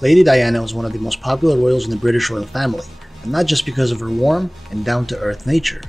Lady Diana was one of the most popular royals in the British royal family, and not just because of her warm and down to earth nature.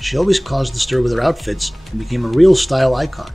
She always caused the stir with her outfits and became a real style icon.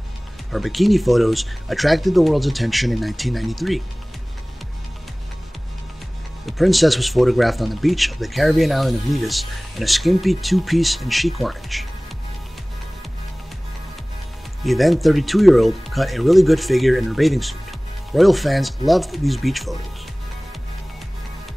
Her bikini photos attracted the world's attention in 1993. The princess was photographed on the beach of the Caribbean island of Nevis in a skimpy two piece and chic orange. The then 32 year old cut a really good figure in her bathing suit. Royal fans loved these beach photos.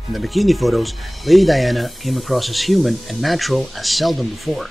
In the bikini photos, Lady Diana came across as human and natural as seldom before.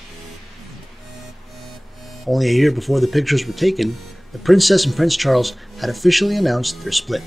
Only a year before the pictures were taken, the Princess and Prince Charles had officially announced their split.